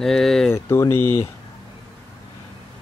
นี่ตัวนี้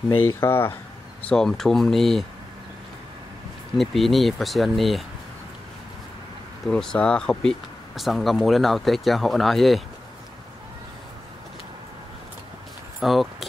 เมย์ค่ะสมทุมนี่นี่ปีนี่ปร์เซ็นต์นี่ตุลสาเขาปิสังกมูแล้วนาวเตกจังหอนะเฮโอเค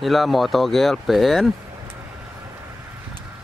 นี่ละมอตอเกลเป็น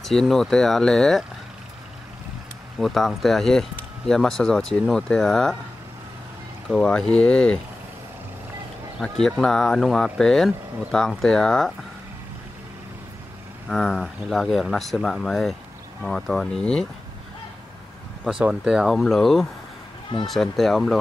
ชินนูเตะเละมูตังเตะเฮยามาสะจอชินูเตะก็ว่าเฮ อาเกียกนาอนุงาเป็นอุตังเตะอ่าฮิลาเกียกนัสมะไหมมอตอนนี้ปะสนเตะอมโลมุงเซนเตะอมโล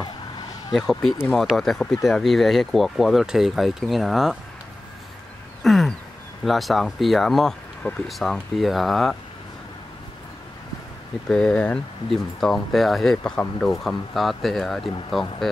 เยคปิอีมอตอแต่คปิเตะวีเวเฮกัวกัวเบลเทไกกิ้งนะลาสางปียามอคปิสางปียานี่เป็นดิมตองเตะเฮประคำโดคำตาเตะดิมตองเตะ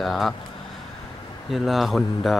ยี่ราฮอนดา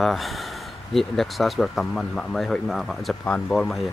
เล็กซัสเบลตั้มมันมาไม่หอยมาญี่ปานบอลมาเฮีย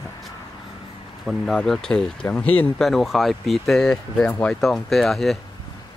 ฮอนดาเบลเทยังหินเป็นหัคายปีเตแรงหวยต้องเตะเฮ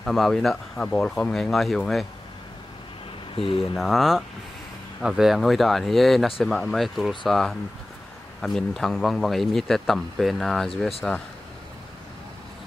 อามาวินะอาบอลคอมง่ายง่ายหิวไงเฮียนะอาแวงหวยด่านเฮียนัสมาไม่ตุลซาอามินทางวังวังไอมีแต่ต่ำเป็นอาจเวซา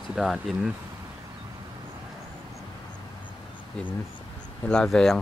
สิด่านอินอินเวลาแวง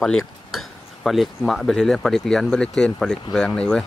ปลิกปลิกมาเบลเลียนปลิกเลียนเบลเกนปลิกแวงในเว้ย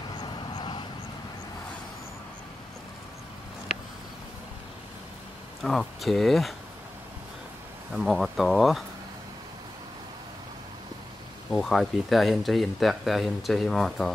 โอเคหมอต่อโอ้ขายปีแต่เห็นจะเห็นแตกแต่เห็นใจหมอต่อ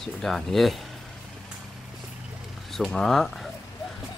สิดานนี้ส่งฮะ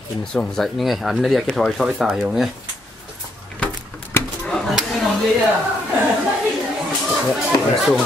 กินส่งใส่นี่ไงอันนี้เรียกแค่ถอยถอยตาเหี่ไง xuồng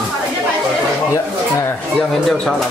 dạ nè giờ nghiên dâu xa lắm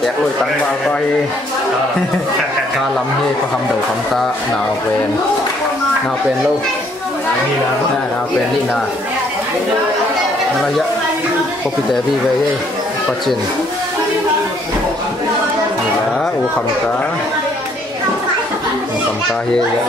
đẹp lôi tặng vào coi xa lắm hi có hầm đầu hầm ta nào quen nào quen luôn nè nào quen đi nè nó dạ có bị đẹp đi về đây quá trình đó u hầm cá hầm cá hi dạ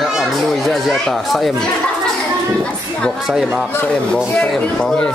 dạ ăn lùi ra ra ta sa em. Vok sa em ak sa em bong sa em bong ye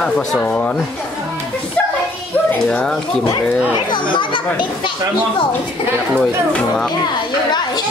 à pa son. Ya kim re yak lui ngak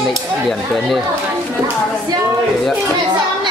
nei lian pen ni ya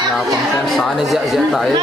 na pang ten sa ni ja ja ye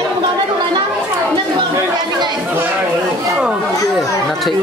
ok na thei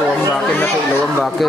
lom ba ke na thei lom ba ke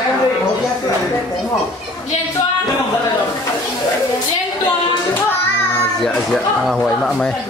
Liên toan. Liên toan. dạ dạ. À, mạ mày.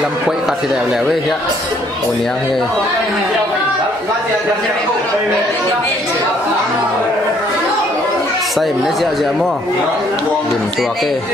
Làm quậy cắt thì đẹp lẻo ấy dạ. Ổn nhang nghe say mình dạ dạ mò. Điểm tua kê.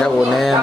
Dạ ổn em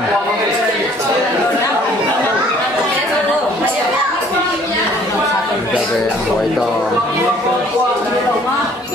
ra về hỏi to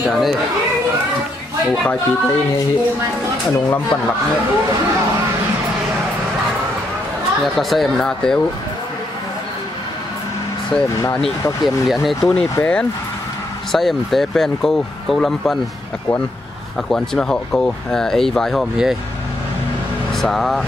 Dạ đây. Ô khai phí tay nghe Anh ông lâm phần lặng ấy Nhà có xem na téo Xem na nị có kiềm liền này. Tu nị pen. Xem té pen câu Câu lâm phần À quán À quán chứ mà họ câu à, ấy vài hôm vậy, Xá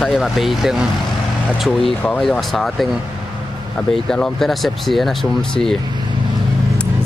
Xem mà bị từng à, chui khó mấy dòng à xá từng À bây giờ lom tên là xếp xì na sum xì,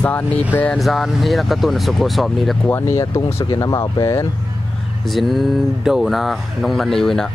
zan ni pen zan hi na katun su ko som ni le kwa ni tung su kin amao pen. Zin do na nong na ni wina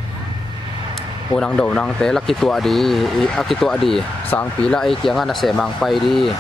unang do nang te laki tua di aki tua di. Sang pi là ai kyang na se mang pai di.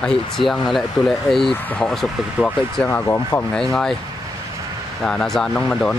À hi chiang le tu le ai ho suk tu tua kai chiang a gom ngay ngai ngai. Na na zan nong na don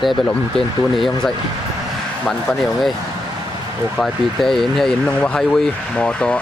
nge ngai wina an ne khom ngai zan bel video dai man kong ina zana te belom ken tu ni yong dai man pa ni yong ngai โอคายปีเตอินเฮอินนงว่าไฮเวย์มอตอ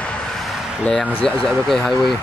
leng dễ dễ với cái highway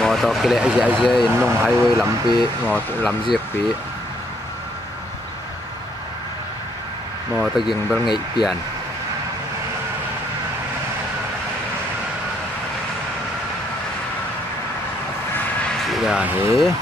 mò to cái lẽ dễ dễ nông highway lắm pi mò lắm diệt pi mò ta dừng bên nghị biển chị đàn thế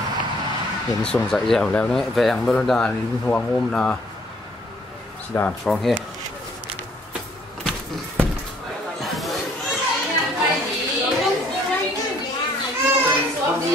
hiện xuống dậy dẻo leo đấy vẹn bên đàn hoàng ôm là đàn con he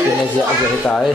cái này dễ dễ tới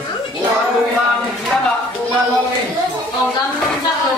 Còn tâm chắc là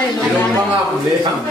이런 방하고 내 향.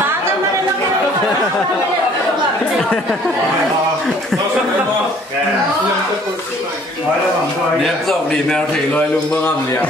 나는 말을 ném dọc đi mèo thấy loài lùng bơm ăn liền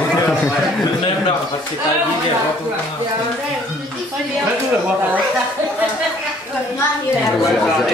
ném đỏ và chỉ tay đi đẹp qua cũng ăn mấy thứ là qua thôi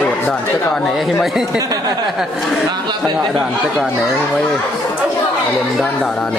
อวดด่านตะกอนไหนให้ไหมตะกอนด่านตะกอนไหนให้ไหมเล่นด่านด่านไหน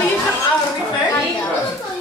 hi mấy lên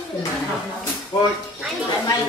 đàn đàn đàn này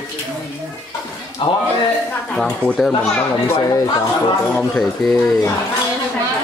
vàng phụ tơ mình đang ngắm xe vàng phụ có ngắm thể kia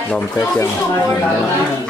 lòng tê chăng mình đang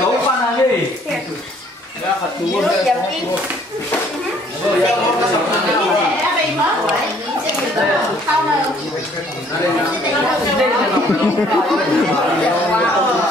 Dấu con này đi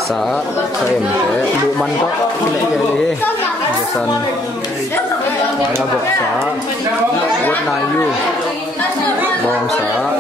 xã cho em sẽ bộ bắn có lệ đi đi sân. Là vật xã what na you? Bong xã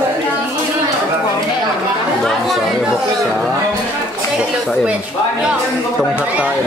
bong xã vật xã vật xã em. Tung thắt tay em.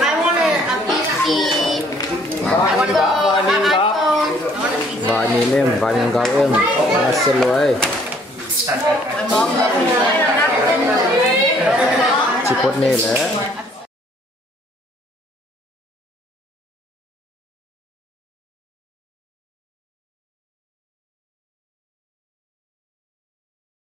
I want a, PC. I want vài miền em vài miền gạo em là xin lỗi chỉ cốt nè lẽ.